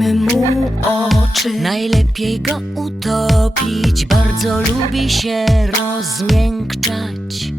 Zamknijmy mu oczy. Najlepiej go utopić. Bardzo lubi się rozmiękczać.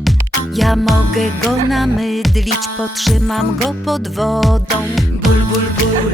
Ja mogę go namydlić. Potrzymam go pod wodą. Ból, ból, ból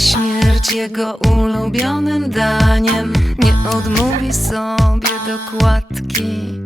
śmierć jego ulubionym daniem. Nie odmówi sobie dokładki.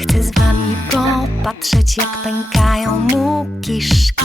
Chcę z wami popatrzeć, jak pękają mu kiszki.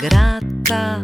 Grata.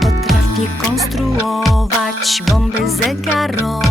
Potrafię konstruować bomby zegarowe.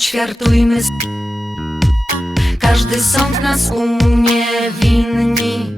Kołem, poćwiartujmy s- Każdy sąd nas uniewinni.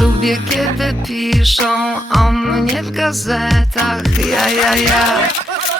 Lubię kiedy piszą o mnie w gazetach. Ja, ja, ja,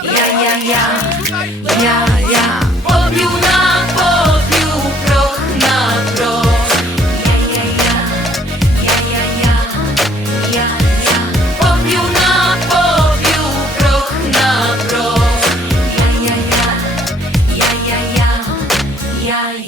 ja, ja, ja, ja, ja. Popiół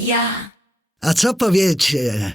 ja, A co powiecie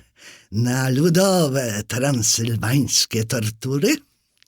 na ludowe transylwańskie tortury?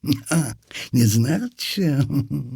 Nie znacie?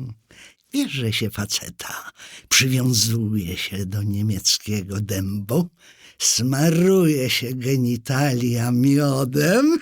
Wiesz, że się faceta przywiązuje się do niemieckiego dębu, smaruje się genitalia miodem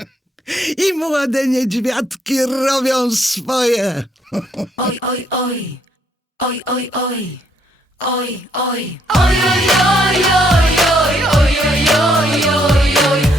i młode niedźwiadki robią swoje. Oj, oj, oj, oj, oj, oj, oj, oj, oj, oj, oj, oj, oj, oj, oj, oj, oj, oj,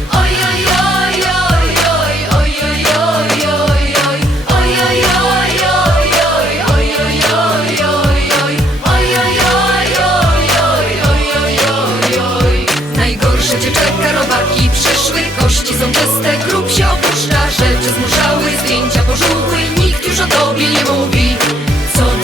są czyste, grób się opuszcza, rzeczy zmuszały, zdjęcia pożółkły, nikt już o tobie nie mówi.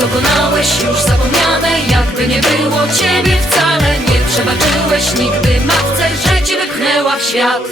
Dokonałeś już zapomniane, jakby nie było ciebie wcale, nie przebaczyłeś nigdy matce, że cię wypchnęła w świat.